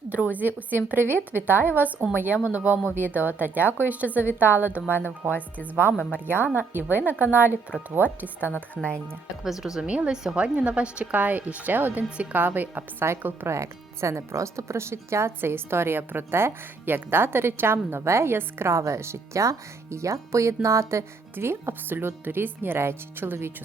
Друзі, усім привіт! Вітаю вас у моєму новому відео та дякую, що завітали до мене в гості. З вами Мар'яна і ви на каналі про творчість та натхнення. Як ви зрозуміли, сьогодні на вас чекає іще один цікавий апсайкл проект. Це не просто про життя, це історія про те, як дати речам нове яскраве життя і як поєднати дві абсолютно різні речі чоловічу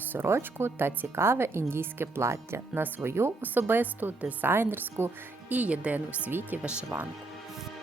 сорочку та цікаве індійське плаття на свою особисту дизайнерську і єдину в світі вишиванку.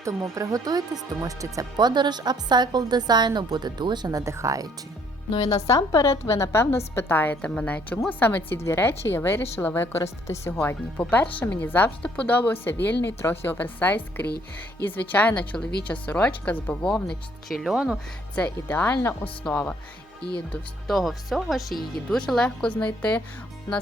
Тому приготуйтесь, тому що ця подорож апсайкл дизайну буде дуже надихаючою. Ну і насамперед ви напевно спитаєте мене, чому саме ці дві речі я вирішила використати сьогодні. По-перше, мені завжди подобався вільний, трохи оверсайз крій. І звичайна чоловіча сорочка з бавовни чи льону це ідеальна основа. І до того всього ж її дуже легко знайти на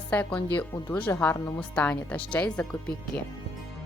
секунді у дуже гарному стані та ще й за копійки.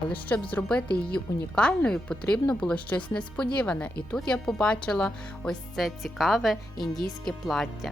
Але щоб зробити її унікальною, потрібно було щось несподіване. І тут я побачила ось це цікаве індійське плаття.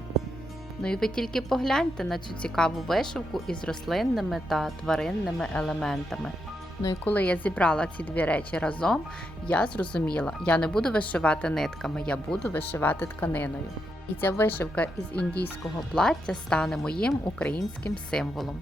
Ну і ви тільки погляньте на цю цікаву вишивку із рослинними та тваринними елементами. Ну і коли я зібрала ці дві речі разом, я зрозуміла, я не буду вишивати нитками, я буду вишивати тканиною. І ця вишивка із індійського плаття стане моїм українським символом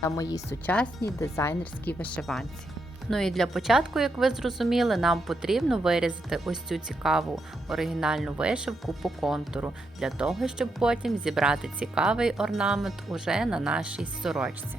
та моїй сучасній дизайнерській вишиванці. Ну і для початку, як ви зрозуміли, нам потрібно вирізати ось цю цікаву оригінальну вишивку по контуру, для того, щоб потім зібрати цікавий орнамент уже на нашій сорочці.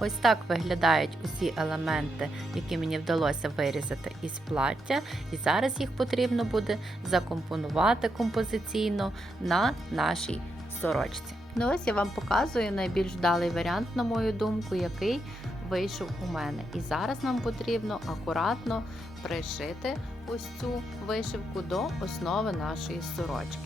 Ось так виглядають усі елементи, які мені вдалося вирізати із плаття, і зараз їх потрібно буде закомпонувати композиційно на нашій сорочці. Ну ось я вам показую найбільш вдалий варіант, на мою думку, який вийшов у мене. І зараз нам потрібно акуратно пришити ось цю вишивку до основи нашої сорочки.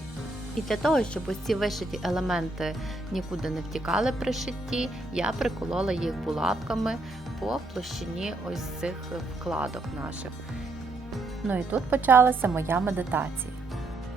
І для того, щоб ось ці вишиті елементи нікуди не втікали при шитті, я приколола їх булавками по площині ось цих вкладок наших. Ну і тут почалася моя медитація.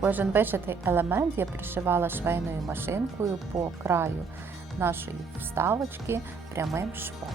Кожен вишитий елемент я пришивала швейною машинкою по краю нашої вставочки прямим швом.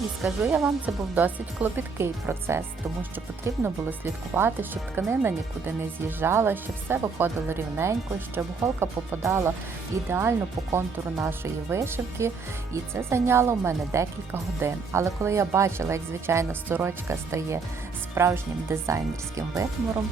І скажу я вам, це був досить клопіткий процес, тому що потрібно було слідкувати, щоб тканина нікуди не з'їжджала, щоб все виходило рівненько, щоб голка попадала ідеально по контуру нашої вишивки. І це зайняло в мене декілька годин. Але коли я бачила, як звичайно сорочка стає справжнім дизайнерським витмором,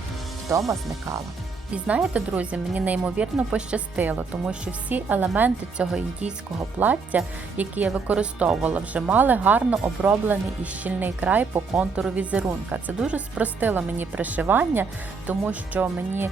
вдома зникала. І знаєте, друзі, мені неймовірно пощастило, тому що всі елементи цього індійського плаття, які я використовувала, вже мали гарно оброблений і щільний край по контуру візерунка. Це дуже спростило мені пришивання, тому що мені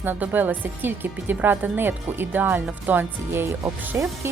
знадобилося тільки підібрати нитку ідеально в тон цієї обшивки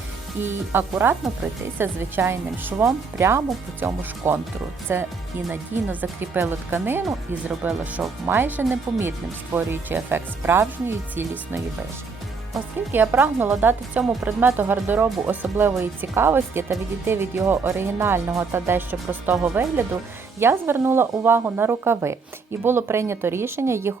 і акуратно пройтися звичайним швом прямо по цьому ж контуру. Це і надійно закріпило тканину і зробило шов майже непомітним, створюючи ефект справжньої цілісної вишивки. Оскільки я прагнула дати цьому предмету гардеробу особливої цікавості та відійти від його оригінального та дещо простого вигляду, я звернула увагу на рукави, і було прийнято рішення їх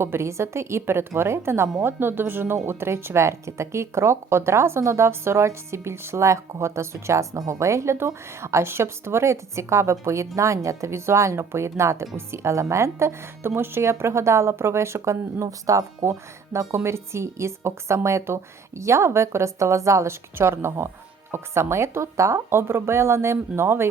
обрізати і перетворити на модну довжину у три чверті. Такий крок одразу надав сорочці більш легкого та сучасного вигляду. А щоб створити цікаве поєднання та візуально поєднати усі елементи, тому що я пригадала про вишукану вставку на комірці із оксамиту, я використала залишки чорного оксамиту та обробила ним новий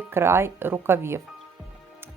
край рукавів.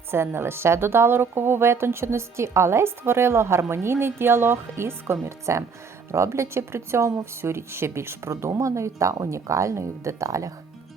Це не лише додало рукаву витонченості, але й створило гармонійний діалог із комірцем, роблячи при цьому всю річ ще більш продуманою та унікальною в деталях.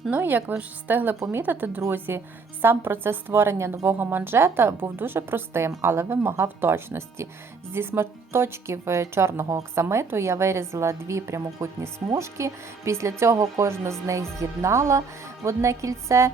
Ну і як ви ж встигли помітити, друзі, сам процес створення нового манжета був дуже простим, але вимагав точності. Зі сматочків чорного оксамиту я вирізала дві прямокутні смужки. Після цього кожну з них з'єднала в одне кільце.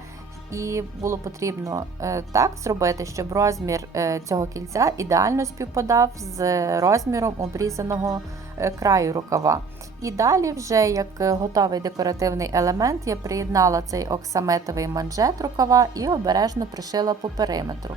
І було потрібно е, так зробити, щоб розмір е, цього кільця ідеально співпадав з розміром обрізаного е, краю рукава. І далі, вже як готовий декоративний елемент, я приєднала цей оксаметовий манжет рукава і обережно пришила по периметру.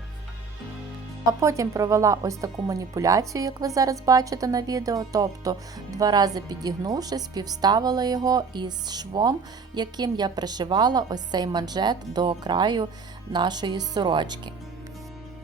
А потім провела ось таку маніпуляцію, як ви зараз бачите на відео. Тобто два рази підігнувши, співставила його із швом, яким я пришивала ось цей манжет до краю нашої сорочки.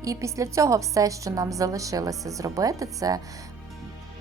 І після цього все, що нам залишилося зробити, це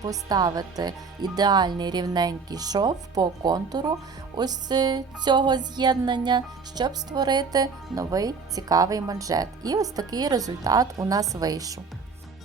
поставити ідеальний рівненький шов по контуру ось е, цього з'єднання, щоб створити новий цікавий манжет. І ось такий результат у нас вийшов.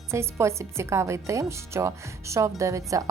Цей спосіб цікавий тим, що шов дивиться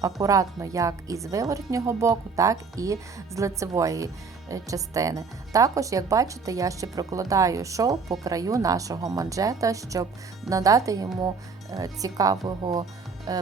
акуратно як із виворотнього боку, так і з лицевої е, частини. Також, як бачите, я ще прокладаю шов по краю нашого манжета, щоб надати йому е, цікавого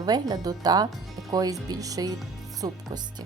вигляду та якоїсь більшої цупкості.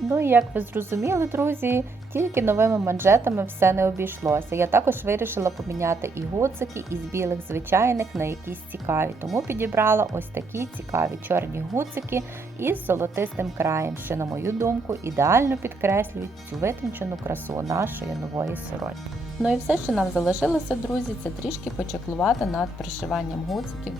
Ну і як ви зрозуміли, друзі, тільки новими манжетами все не обійшлося. Я також вирішила поміняти і гуцики із білих звичайних на якісь цікаві, тому підібрала ось такі цікаві чорні гуцики із золотистим краєм, що, на мою думку, ідеально підкреслюють цю витончену красу нашої нової сорочки. Ну і все, що нам залишилося, друзі, це трішки почеклувати над пришиванням гуциків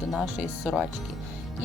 до нашої сорочки.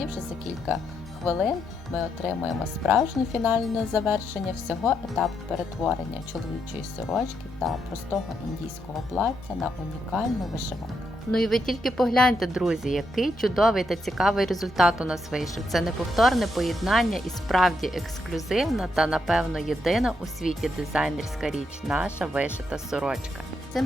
І вже за кілька хвилин ми отримуємо справжнє фінальне завершення всього етапу перетворення чоловічої сорочки та простого індійського плаття на унікальну вишиванку. Ну і ви тільки погляньте, друзі, який чудовий та цікавий результат у нас вийшов. Це неповторне поєднання і справді ексклюзивна та, напевно, єдина у світі дизайнерська річ наша вишита сорочка. Цим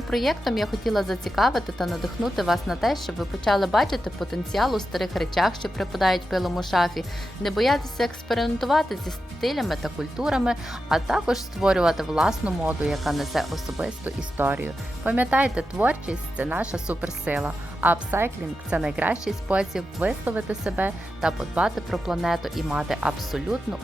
проєктом я хотіла зацікавити та надихнути вас на те, щоб ви почали бачити потенціал у старих речах, що припадають пилом у шафі, не боятися експериментувати зі стилями та культурами, а також створювати власну моду, яка несе особисту історію. Пам'ятайте, творчість це наша суперсила, а апсайклінг це найкращий спосіб висловити себе та подбати про планету і мати абсолютно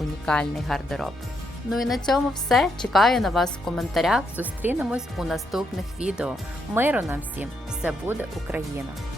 унікальний гардероб. Ну і на цьому все. Чекаю на вас в коментарях. Зустрінемось у наступних відео. Миру нам всім! Все буде Україна!